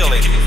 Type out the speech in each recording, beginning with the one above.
feel it.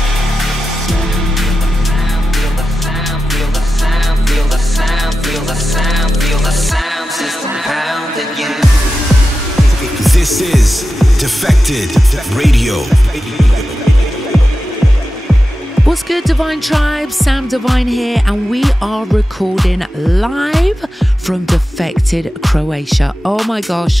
Divine Tribe? Sam Divine here, and we are recording live from Defected Croatia. Oh my gosh,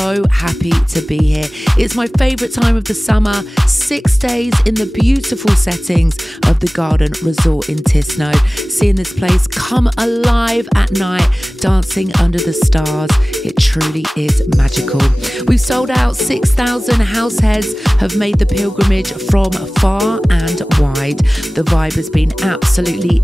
so happy to be here. It's my favorite time of the summer, six days in the beautiful settings of the Garden Resort in Tisno. Seeing this place come alive at night, dancing under the stars, it truly is magical. We've sold out 6,000 house heads, have made the pilgrimage from far and wide. The vibe has been absolutely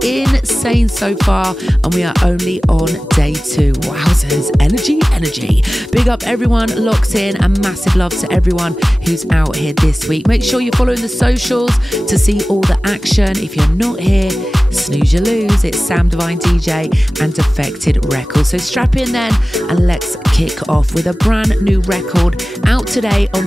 insane so far, and we are only on day two. Wowzers, energy, energy. Big up everyone locked in, and massive love to everyone who's out here this week. Make sure you're following the socials to see all the action. If you're not here, snooze you lose. It's Sam Divine DJ and Defected Records. So strap in then, and let's kick off with a brand new record out today on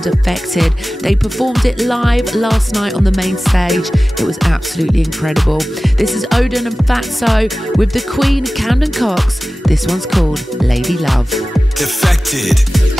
Defected. They performed it live last night on the main stage. It was absolutely incredible. This is Oden and Fatzo with the Queen Camden Cox. This one's called Lady Love. Defected.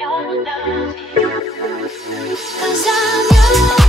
Cause I'm yours,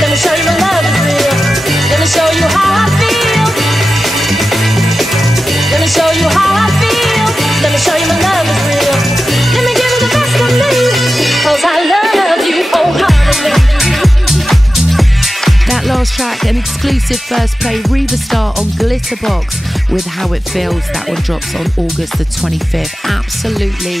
August the 25th. Absolutely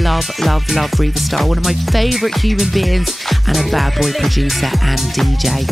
love, love, love Riva Starr, one of my favourite human beings and a bad boy producer and DJ.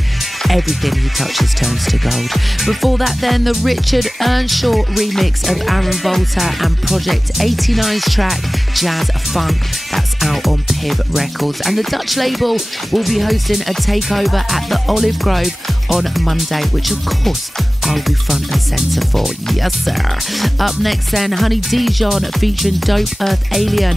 Everything he touches turns to gold. Before that, then, the Richard Earnshaw remix of Aron Volta and Project 89's track Jazz Funk. That's out on Piv Records. And the Dutch label will be hosting a takeover at the Olive Grove on Monday, which, of course, I'll be front and centre for. Yes, sir. Up next, then, Honey Dijon featuring Dope Earth Alien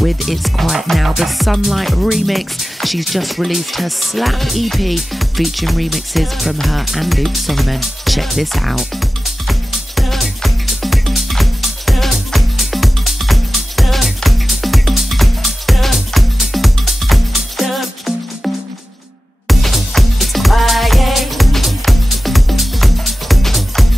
with It's Quiet Now, the Sunlight remix. She's just released her Slap EP featuring remixes from her and Luke Solomon. Check this out.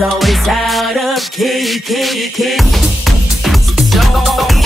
Always out of key, key, key. Stuck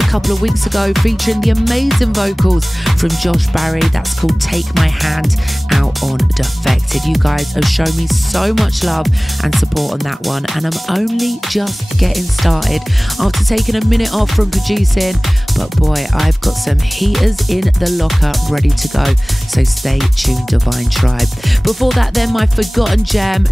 A couple of weeks ago, featuring the amazing vocals from Josh Barry. That's called Take My Hand out on Defected. You guys have shown me so much love and support on that one, and I'm only just getting started after taking a minute off from producing. But boy, I've got some heaters in the locker ready to go. So stay tuned, Divine Tribe. Before that, then my forgotten gem,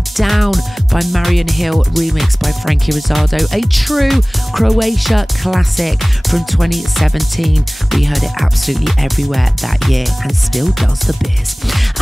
Down by Marian Hill, remixed by Franky Rizardo, a true Croatia classic from 2017. We heard it absolutely everywhere that year and still does the biz.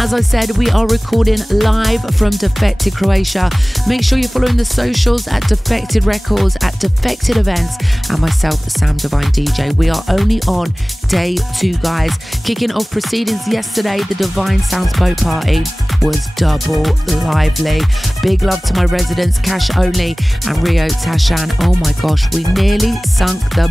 As I said, we are recording live from Defected Croatia. Make sure you're following the socials at Defected Records, at Defected Events, and myself, Sam Divine DJ. We are only on day two, guys. Kicking off proceedings yesterday, the Divine Sounds Boat Party was double lively. Big love to my residents, Cash Only and Rio Tashan. Oh my gosh, we nearly sunk the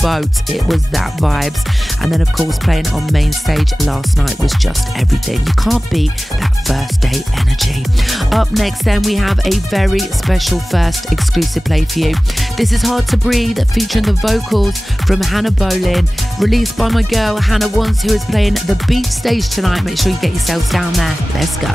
boat. It was that vibes. And then, of course, playing on main stage last night was just everything. You can't beat that first day energy. Up next, then, we have a very special first exclusive play for you. This is Hard to Breathe, featuring the vocals from Hannah Boleyn, released by my girl Hannah Wants, who is playing the beach stage tonight. Make sure you get yourselves down there. Let's go.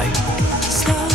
Slow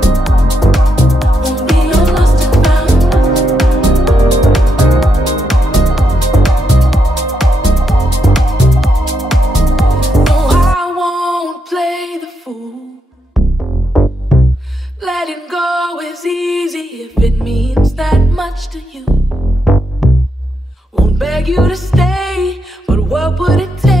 Won't beg you to stay, but what would it take?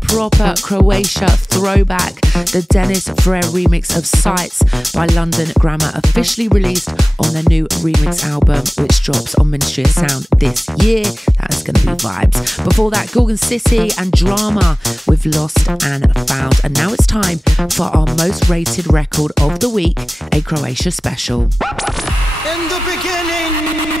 Croatia throwback. The Dennis Ferrer remix of Sights by London Grammar, officially released on their new remix album, which drops on Ministry of Sound this year. That is going to be vibes. Before that, Gorgon City and Drama with Lost and Found. And now it's time for our most rated record of the week, a Croatia special. In the beginning,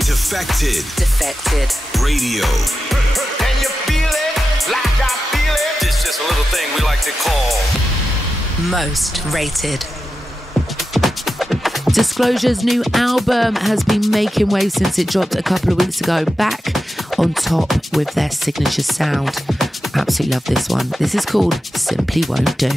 defected. Defected. Radio. Can you feel it? Like I feel it? It's a little thing we like to call Most rated. Disclosure's new album has been making waves since it dropped a couple of weeks ago. Back on top with their signature sound. Absolutely love this one. This is called Simply Won't Do.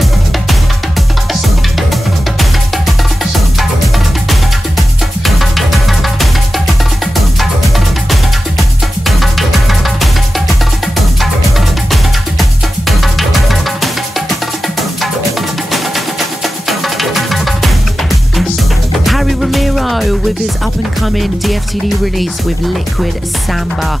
DFTD release with Liquid Samba.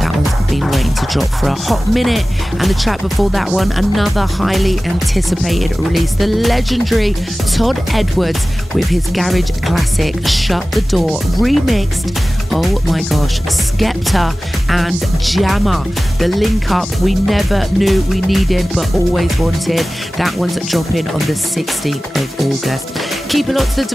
That one's been waiting to drop for a hot minute. And the track before that one, another highly anticipated release, the legendary Todd Edwards with his garage classic Shut the Door remixed. Oh my gosh, Skepta and Jammer. The link up we never knew we needed but always wanted. That one's dropping on the 16th of August. Keep it locked to the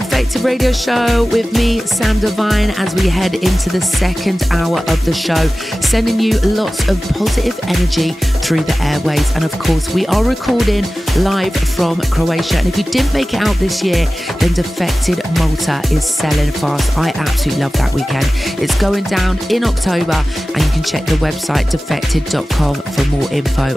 Defected Radio Show with me, Sam Divine, as we head into the second hour of the show, sending you lots of positive energy through the airways. And of course, we are recording live from Croatia. And if you didn't make it out this year, then Defected Malta is selling fast. I absolutely love that weekend. It's going down in October, and you can check the website defected.com for more info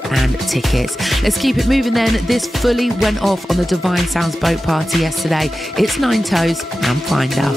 and tickets. Let's keep it moving then. This fully went off on the Divine Sounds boat party yesterday. It's Nineties and Finder.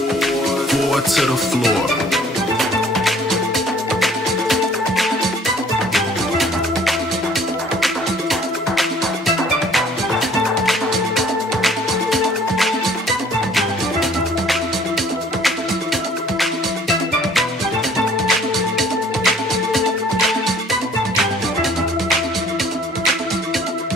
Four to the floor.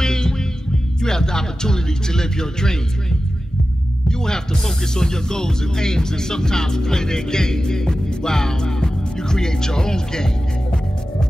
You have the opportunity to live your dream. You will have to focus on your goals and aims and sometimes play their game while you create your own game.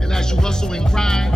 And as you hustle and grind,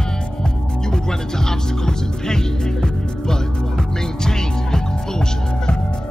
you will run into obstacles and pain. But maintain your composure.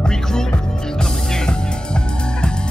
Regroup and come again.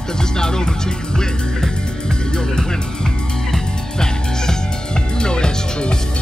Cause it's not over till you win. And you're a winner. Facts. You know that's true.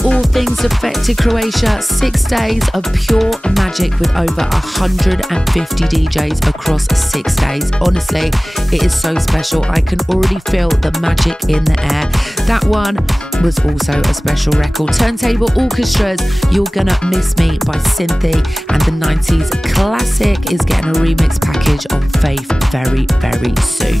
Days of pure magic with over 150 DJs across six days. Honestly, it is so special. I can already feel the magic in the air. That one was also a special record. Turntable Orchestras, You're Gonna Miss Me by Cinthie, and the 90s classic is getting a remix package on Faith very, very soon.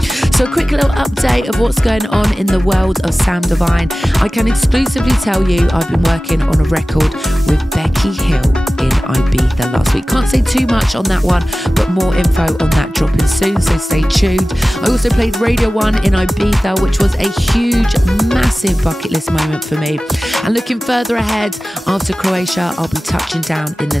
So, a quick little update of what's going on in the world of Sam Divine. I can exclusively tell you I've been working on a record with Becky Hill in Ibiza last week. Can't say too much on that one, but more info on that dropping soon, so stay tuned. I also played Radio 1 in Ibiza, which was a huge, massive bucket list moment for me. And looking further ahead, after Croatia, I'll be touching down in the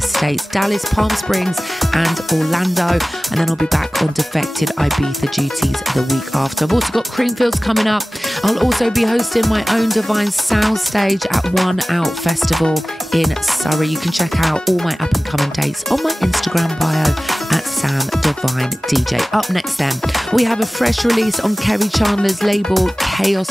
States, Dallas, Palm Springs, and Orlando. And then I'll be back on Defected Ibiza duties the week after. I've also got Creamfields coming up. I'll also be hosting my own Divine Sound stage at One Out Festival in Surrey. You can check out all my up and coming dates on my Instagram bio at Sam Divine DJ. Up next, then, we have a fresh release on Kerry Chandler's label Kaos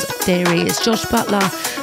Theory. It's Josh Butler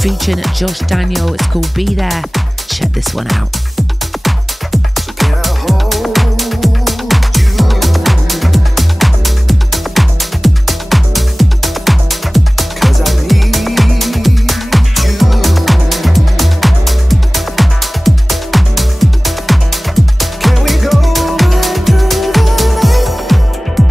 featuring Josh Daniel. It's called Be There. Check this one out.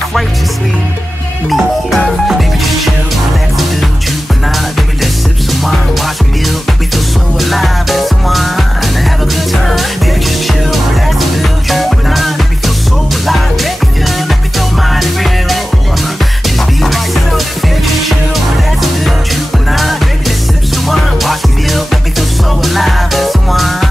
Self righteously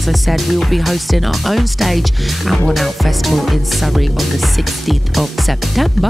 as I said, we will be hosting our own stage at One Out Festival in Surrey on the 16th of September.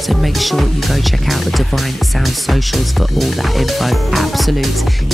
So make sure you go check out the Divine Sound socials for all that info. Absolute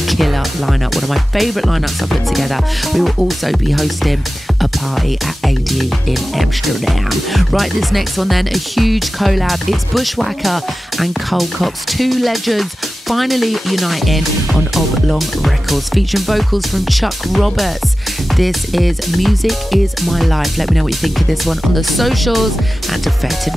killer lineup, one of my favorite lineups I put together. We will also be hosting a party at AD in Amsterdam. Right, this next one then, a huge collab. It's Bushwacka and Carl Cox, two legends finally unite in on Oblong Records, featuring vocals from Chuck Roberts. This is Music is My Life. Let me know what you think of this one on the socials at Defected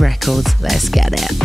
Records. Let's get it.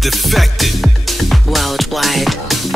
Defected. Worldwide.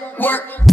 Work, work.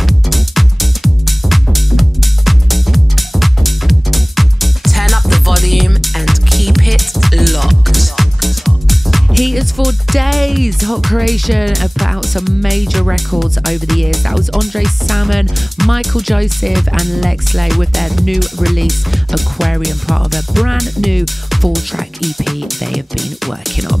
Joseph, and Lexlay with their new release, Aquarium, part of a brand new four track EP they have been working on.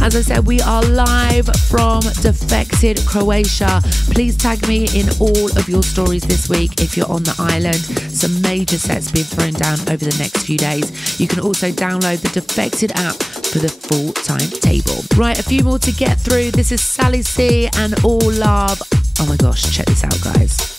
As I said, we are live from Defected Croatia. Please tag me in all of your stories this week if you're on the island. Some major sets being thrown down over the next few days. You can also download the Defected app for the full timetable. Right, a few more to get through. This is Sally C and All Love. Oh my gosh, check this out, guys.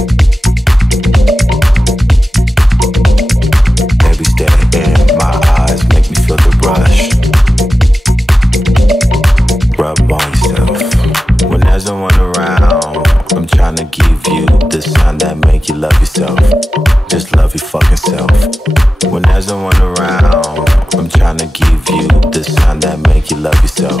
love your fucking self. When there's no one around, I'm trying to give you the sign that make you love yourself.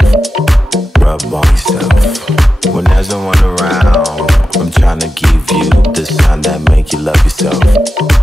Rub on yourself. When there's no one around, I'm trying to give you the sign that make you love yourself.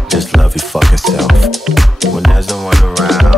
Just love your fucking self. When there's no one around,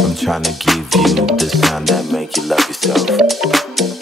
I'm trying to give you the sign that make you love yourself.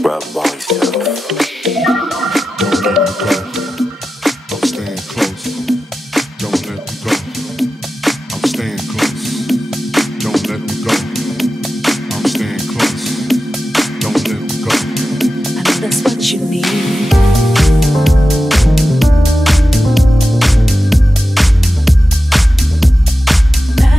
Rub on yourself.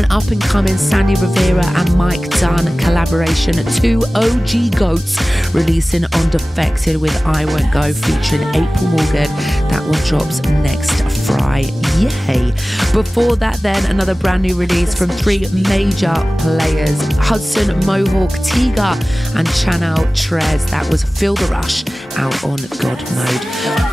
An up and coming Sandy Rivera and Mike Dunn collaboration. Two OG goats releasing on Defected with I Won't Go featuring April Morgan. That one drops next Friday. Yay! Before that, then another brand new release from three major players Hudson, Mohawke, Tiga, and Channel Tres. That was Feel the Rush out on God Mode.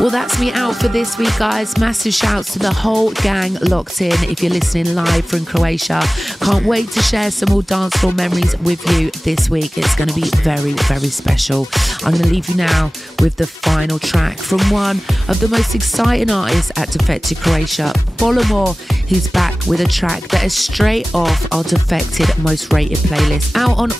Well, that's me out for this week, guys. Massive shouts to the whole gang locked in. If you're listening live from Croatia, can't wait to share some more dance floor memories with you this week. It's going to be very, very special. I'm going to leave you now with the final track from one of the most exciting artists at Defected Croatia, Bolomor. He's back with a track that is straight off our Defected most rated playlist. Out on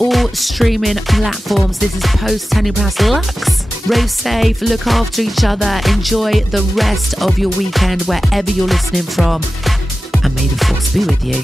all streaming platforms. This is post Tanny Brass Lux. Rave safe, look after each other, enjoy the rest of your weekend wherever you're listening from, and may the force be with you.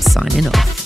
Signing off.